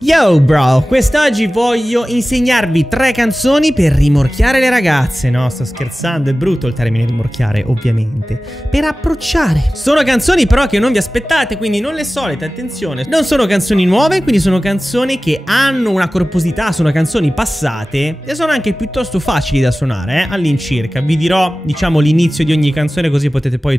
Yo bro, quest'oggi voglio insegnarvi tre canzoni per rimorchiare le ragazze. No, sto scherzando, è brutto il termine rimorchiare, ovviamente. Per approcciare. Sono canzoni però che non vi aspettate, quindi non le solite, attenzione. Non sono canzoni nuove, quindi sono canzoni che hanno una corposità Sono canzoni passate e sono anche piuttosto facili da suonare, eh, all'incirca. Vi dirò, diciamo, l'inizio di ogni canzone così potete poi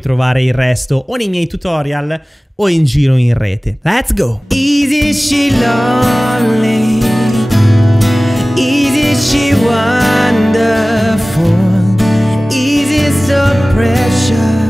trovare il resto O nei miei tutorial o in giro in rete. Let's go! Easy she lonely Easy she wonderful Easy so precious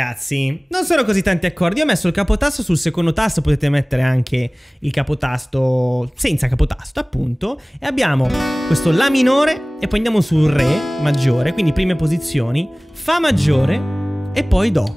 ragazzi, non sono così tanti accordi, ho messo il capotasto sul secondo tasto, potete mettere anche il capotasto senza capotasto appunto. E abbiamo questo La minore e poi andiamo sul Re maggiore, quindi prime posizioni Fa maggiore e poi Do.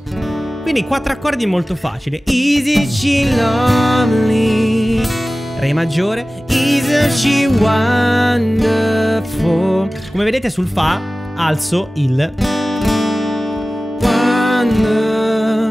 Quindi quattro accordi molto facili. Easy she lovely? Re maggiore. Easy she wonderful? Come vedete sul Fa alzo il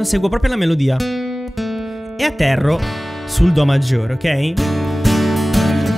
seguo proprio la melodia e atterro sul do maggiore, ok?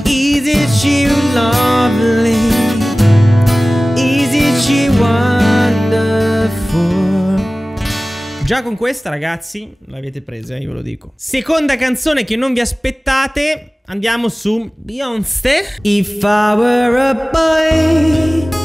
Easy she lovely Easy she wonderful Già con questa ragazzi l'avete presa, io ve lo dico Seconda canzone che non vi aspettate Andiamo su Beyoncé If I were a boy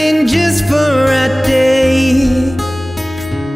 even just for a day.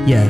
Yeah.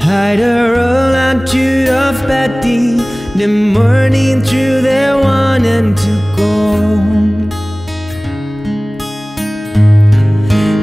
Hide a roll onto of Betty, the morning through the one and to go.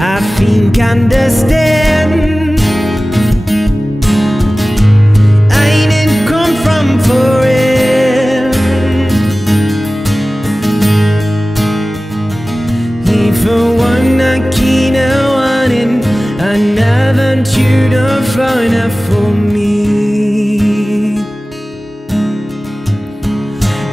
I think I understand.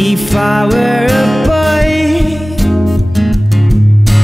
If I were a boy.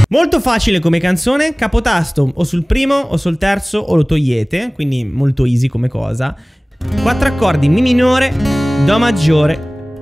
Molto facile come canzone, capotasto o sul primo o sul terzo o lo togliete, quindi molto easy come cosa. Quattro accordi, Mi minore, Do maggiore,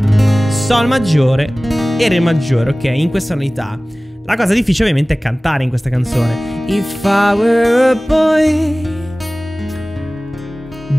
Sol maggiore e Re maggiore, ok? In questa unità. La cosa difficile ovviamente è cantare in questa canzone. If I were a boy.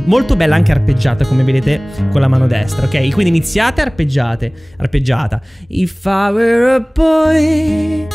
Molto bella anche arpeggiata, come vedete, con la mano destra, ok? Quindi iniziate arpeggiate, arpeggiata. If I were a boy.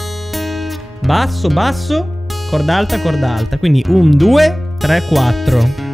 Basso, basso, corda alta, corda alta. Quindi 1, 2, 3, 4.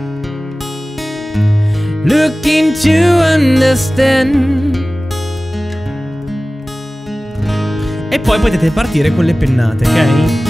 Looking to understand. E poi potete partire con le pennate, ok?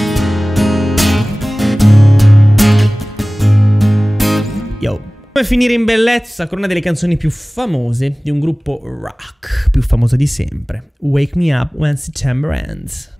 Come finire in bellezza con una delle canzoni più famose di un gruppo rock più famoso di sempre. Wake me up when September ends.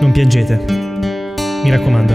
Non piangete. Mi raccomando.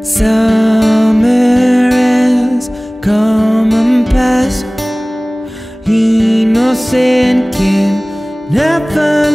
Summer has come and passed. Innocent can never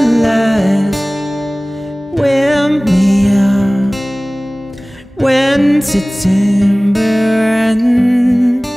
ends.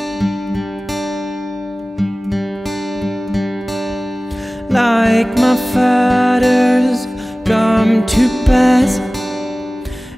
Like my father's come to pass.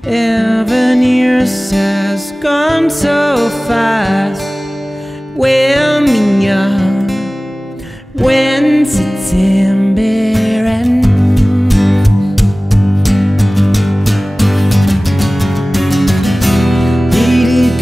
Seven years has gone so fast.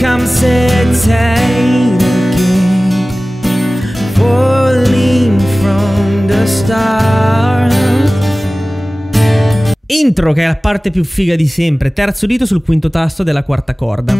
Here comes September again, falling from the stars. Intro che è la parte più figa di sempre, terzo dito sul quinto tasto della quarta corda.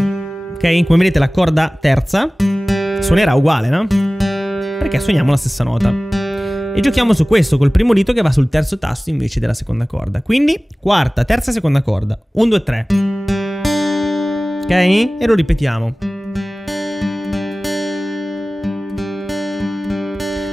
Ok? Come vedete la corda terza suonerà uguale, no? perché suoniamo la stessa nota. E giochiamo su questo col primo dito che va sul terzo tasto invece della seconda corda. Quindi quarta, terza, seconda corda. 1, 2, 3. Ok? E lo ripetiamo.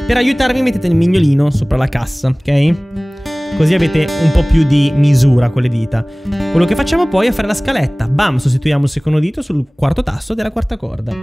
Per aiutarvi mettete il mignolino sopra la cassa, ok? Così avete un po' più di misura con le dita. Quello che facciamo poi è fare la scaletta. Bam, sostituiamo il secondo dito sul quarto tasto della quarta corda.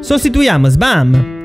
Sostituiamo, sbam.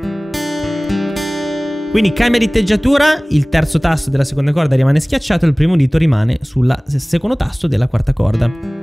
Quindi cambia di teggiatura, il terzo tasto della seconda corda rimane schiacciato e il primo dito rimane sul secondo tasto della quarta corda.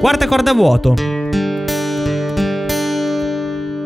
Quarta corda vuoto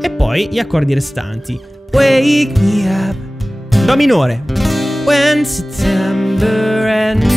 e poi gli accordi restanti. Wake me up. Do minore. When September ends.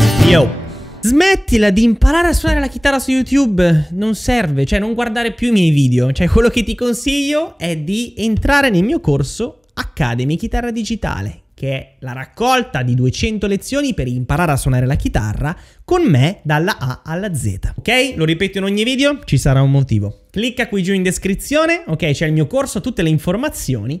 Yo. Smettila di imparare a suonare la chitarra su YouTube. Non serve, cioè non guardare più i miei video. Cioè quello che ti consiglio è di entrare nel mio corso Academy Chitarra Digitale che è la raccolta di 200 lezioni per imparare a suonare la chitarra con me dalla A alla Z. Ok? Lo ripeto in ogni video, ci sarà un motivo. Clicca qui giù in descrizione, ok? C'è il mio corso, tutte le informazioni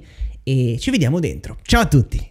e ci vediamo dentro. Ciao a tutti!